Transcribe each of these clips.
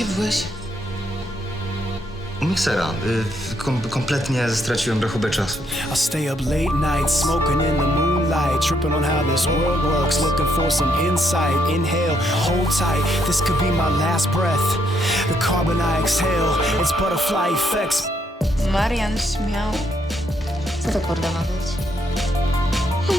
Gdzie byłeś? U miksera. Y, kom kompletnie straciłem rachubę czasu. I stay up late nights, smoking in the moonlight, tripping on how this world works, looking for some insight. Inhale, hold tight, this could be my last breath. The carbon I exhale, it's butterfly effects. Marian śmiał. Co to kurde ma być?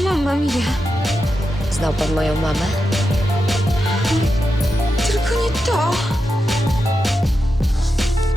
Mamma mia. Znał pan moją mamę?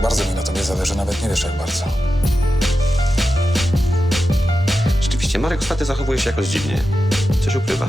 Bardzo mi na tobie zależy, nawet nie wiesz jak bardzo. Rzeczywiście, Marek ostatnio zachowuje się jakoś dziwnie. Coś ukrywa.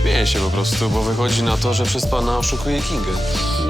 Śmieję się po prostu, bo wychodzi na to, że przez pana oszukuje Kingę.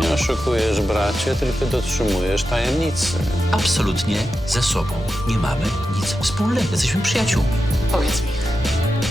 Nie oszukujesz, bracie, tylko dotrzymujesz tajemnicy. Absolutnie ze sobą nie mamy nic wspólnego. Jesteśmy przyjaciółmi. Powiedz mi.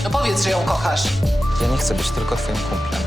No powiedz, że ją kochasz. Ja nie chcę być tylko twoim kumplem.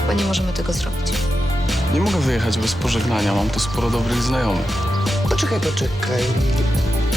Chyba nie możemy tego zrobić. Nie mogę wyjechać bez pożegnania, mam tu sporo dobrych znajomych. Poczekaj, poczekaj.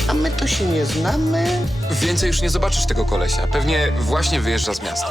A my to się nie znamy? Więcej już nie zobaczysz tego kolesia. Pewnie właśnie wyjeżdża z miasta.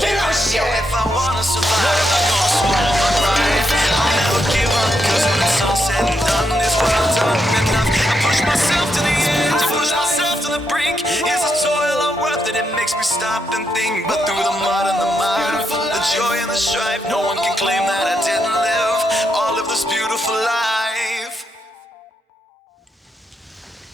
Wynoś się!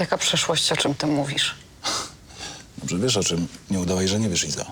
Jaka przeszłość, o czym ty mówisz? Dobrze wiesz o czym. Nie udawaj, że nie wiesz, Iza.